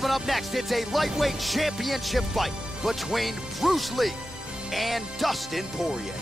Coming up next, it's a lightweight championship fight between Bruce Lee and Dustin Poirier.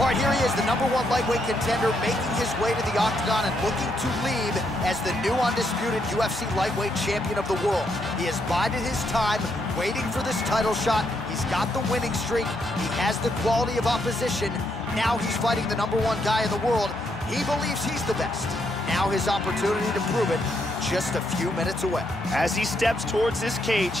All right, here he is, the number one lightweight contender, making his way to the octagon and looking to leave as the new undisputed UFC lightweight champion of the world. He has bided his time, waiting for this title shot. He's got the winning streak. He has the quality of opposition. Now he's fighting the number one guy in the world. He believes he's the best. Now his opportunity to prove it just a few minutes away. As he steps towards this cage,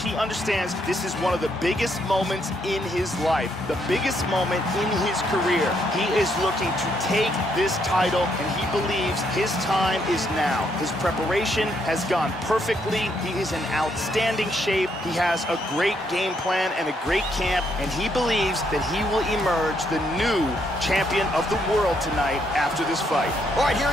he understands this is one of the biggest moments in his life, the biggest moment in his career. He is looking to take this title, and he believes his time is now. His preparation has gone perfectly. He is in outstanding shape. He has a great game plan and a great camp, and he believes that he will emerge the new champion of the world tonight after this fight. All right, here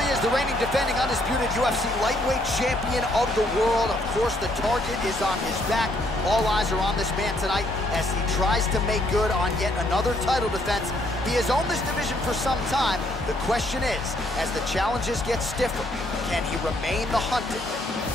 he is, the reigning defending undisputed UFC lightweight champion champion of the world. Of course, the target is on his back. All eyes are on this man tonight as he tries to make good on yet another title defense. He has owned this division for some time. The question is, as the challenges get stiffer, can he remain the hunted?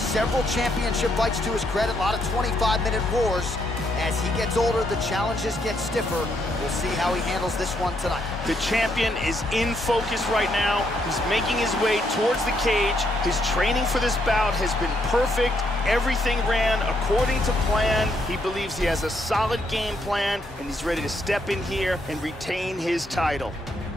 Several championship fights to his credit, a lot of 25-minute wars. As he gets older, the challenges get stiffer. We'll see how he handles this one tonight. The champion is in focus right now. He's making his way towards the cage. His training for this bout has been perfect. Everything ran according to plan. He believes he has a solid game plan, and he's ready to step in here and retain his title.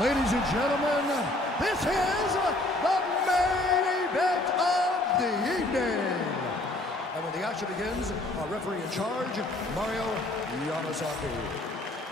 Ladies and gentlemen, this is action begins, our referee in charge, Mario Yamasaki.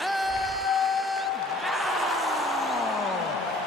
And now,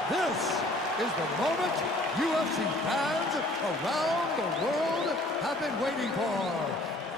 this is the moment UFC fans around the world have been waiting for.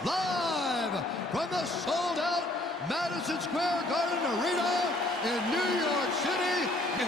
Live from the sold-out Madison Square Garden Arena in New York City, it's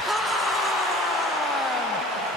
time!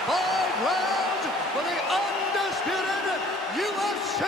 Five rounds for the undisputed UFC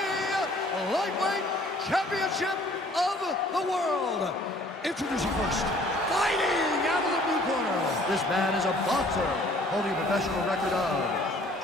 Lightweight Championship of the World. Introducing first, fighting out of the blue corner. This man is a boxer holding a professional record of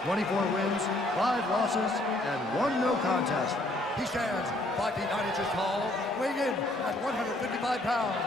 24 wins, 5 losses, and 1 no contest. He stands 5 feet 9 inches tall, weighing in at 155 pounds.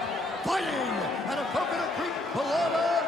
Fighting out of Coconut Creek, Florida,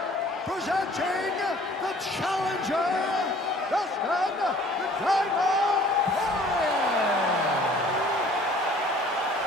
presenting the challenger, Dustin the Diamond.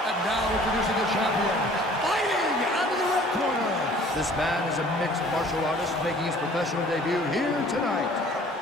And now introducing the champion, fighting out of the red corner. This man is a mixed martial artist making his professional debut here tonight.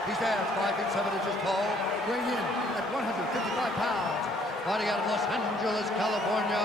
He stands 5 feet 7 inches tall, weighing in at 155 pounds. Fighting out of Los Angeles, California.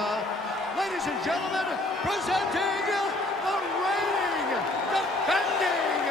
Ladies and gentlemen, presenting the reigning, defending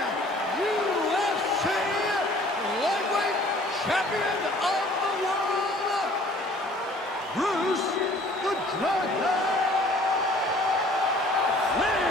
UFC lightweight champion of the world, Bruce the Dragon Lee.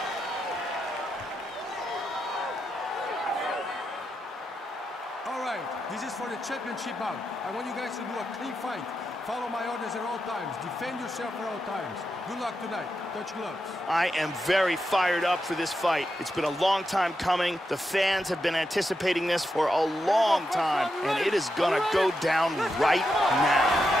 All right, this is for the championship bout. I want you guys to do a clean fight. Follow my orders at all times. Defend yourself at all times. Good luck tonight. Touch gloves. I am very fired up for this fight. It's been a long time coming. The fans have been anticipating this for a long time, and it is gonna go down right now.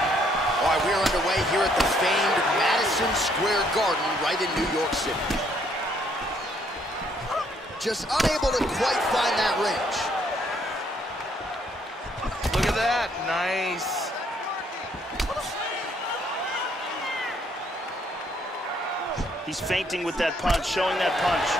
All right, we're underway here at the famed Madison Square Garden right in New York City. Just unable to quite find that range. Look at that. Nice. He's feinting with that punch, showing that punch.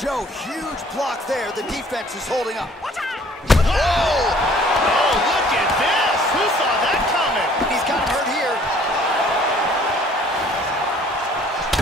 Joe, huge block there. The defense is holding up. Oh, look at this! Who saw that coming? He's got him hurt here.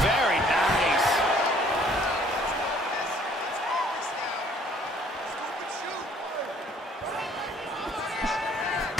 Very nice.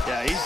Yeah, he's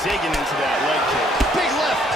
zigging into that leg kick. Big left.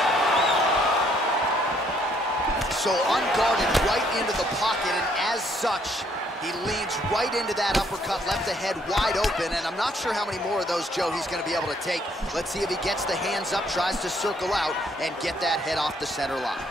so unguarded right into the pocket, and as such, he leans right into that uppercut, left the head wide open, and I'm not sure how many more of those, Joe, he's going to be able to take. Let's see if he gets the hands up, tries to circle out, and get that head off the center line.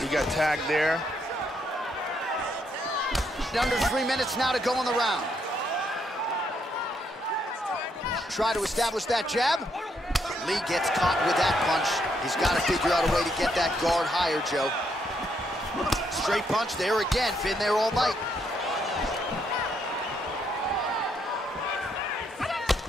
He got tagged there. Under three minutes now to go in the round. Try to establish that jab. Lee gets caught with that punch. He's got to figure out a way to get that guard higher, Joe. Straight punch there again. Been there all night.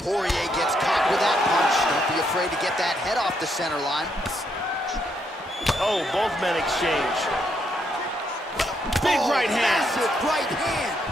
Poirier gets caught with that punch. Don't be afraid to get that head off the center line. Oh, both men exchange. Big oh, right hand. Massive right hand.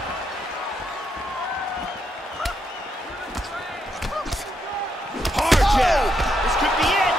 Hard jab. Oh. This could be it.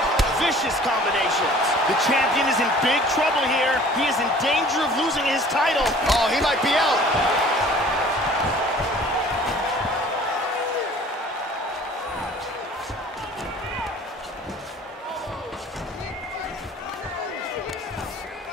Vicious combinations. The champion is in big trouble here. He is in danger of losing his title. Oh, he might be out.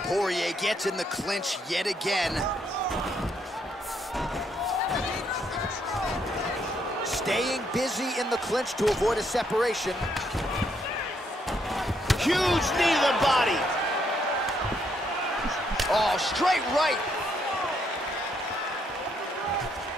Poirier gets in the clinch yet again. Staying busy in the clinch to avoid a separation. Huge knee to the body. Oh, straight right.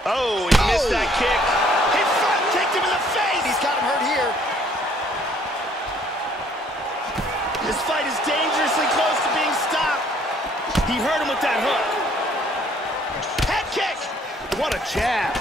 Oh, he missed Oh. that kick. He front kicked him in the face. He's got him hurt here. This fight is dangerously close to being stopped. He hurt him with that hook. Head kick. What a jab.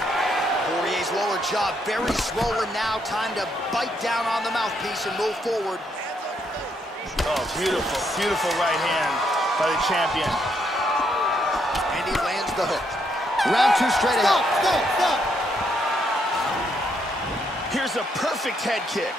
Poirier's lower jaw very swollen now. Time to bite down on the mouthpiece and move forward. Oh, beautiful, beautiful right hand by the champion. And he lands the hook. Round two straight ahead. Here's a perfect head kick.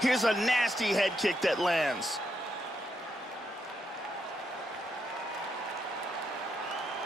Here's a nasty head kick that lands.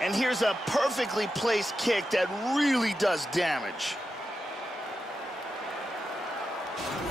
And here's a perfectly placed kick that really does damage.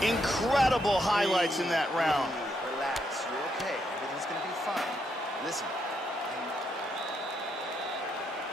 Incredible highlights in that round. Relax, you're okay. Everything's gonna be fine. Listen,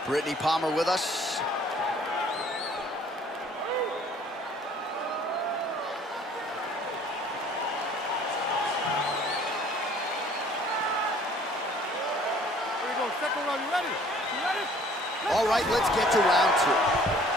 Brittney Palmer with us. Here we go, second round. You ready? You ready? All right, let's get to round two.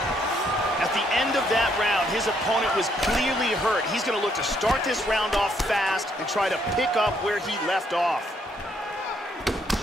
Opponent was clearly hurt. He's going to look to start this round off fast and try to pick up where he left off.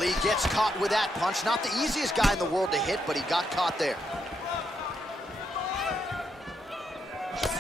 Lee gets caught with that punch. Not the easiest guy in the world to hit, but he got caught there.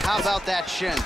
How about that shin?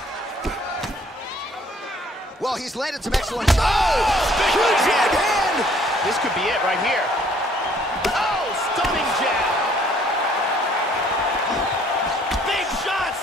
Well, he's landed some excellent shots. Oh! big Huge right right hand. hand! This could be it right here. Oh, stunning jab. Big shots.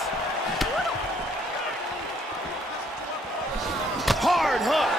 Hard hook.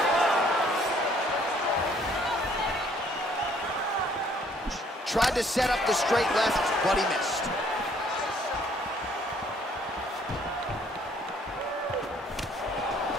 Tried to set up the straight left, but he missed.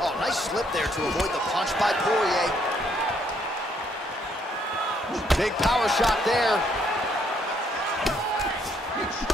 Oh, nice slip there to avoid the punch by Poirier. Big power shot there.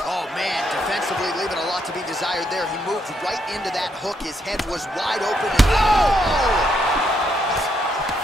Oh, man, defensively leaving a lot to be desired there. He moved right into that hook. His head was wide open. And... Oh!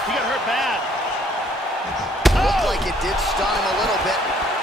He got hurt bad. Looked like it did stun him a little bit.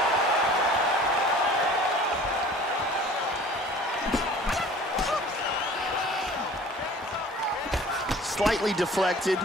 Slightly deflected.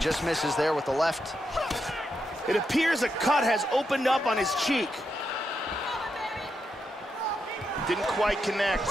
Just misses there with the left. It appears a cut has opened up on his cheek. Didn't quite connect.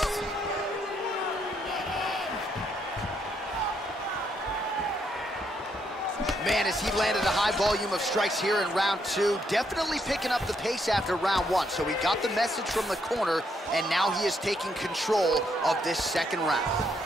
Man, as he landed a high volume of strikes here in round two, definitely picking up the pace after round one. So he got the message from the corner, and now he is taking control of this second round.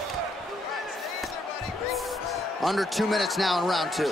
Under two minutes now in round two.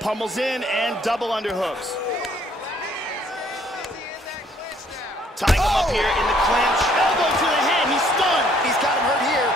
Pummels in and double underhooks. Tying him up Oh! here in the clinch. Elbow to the head. He's stunned. He's got him hurt here.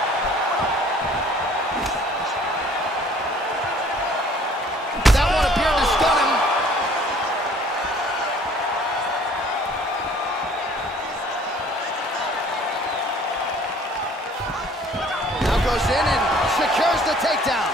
Goes in and secures the takedown.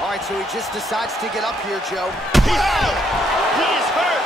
All right, so he just decides to get up here, Joe. He, he is hurt.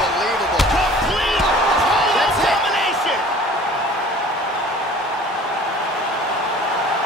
Unbelievable. Complete total domination.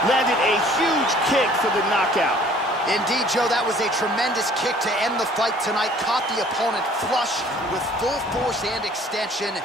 Landed a huge kick for the knockout. Indeed, Joe, that was a tremendous kick to end the fight tonight. Caught the opponent flush with full force and extension.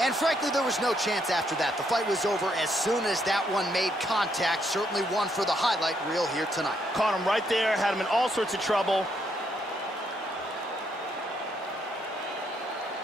And frankly, there was no chance after that. The fight was over as soon as that one made contact. Certainly one for the highlight reel here tonight. Caught him right there, had him in all sorts of trouble.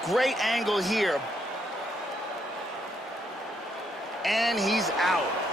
Great angle here. And he's out.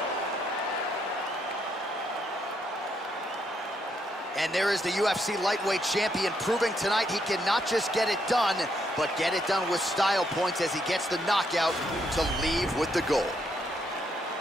And there is the UFC lightweight champion proving tonight he can not just get it done, but get it done with style points as he gets the knockout to leave with the gold.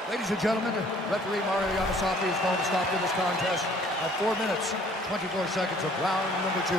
Ladies and gentlemen, referee Mario Yamasaki is called to stop to this contest at 4 minutes, 24 seconds of round number two.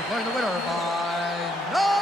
Declaring the winner by knockout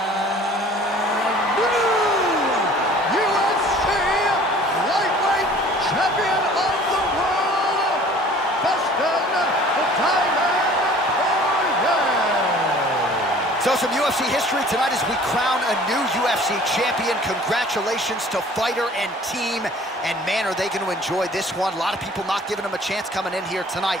So some UFC history tonight as we crown a new UFC champion. Congratulations to fighter and team. And man, are they going to enjoy this one. A lot of people not giving them a chance coming in here tonight.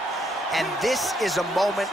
And this is a moment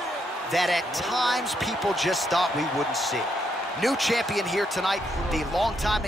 that at times people just thought we wouldn't see. New champion here tonight, the longtime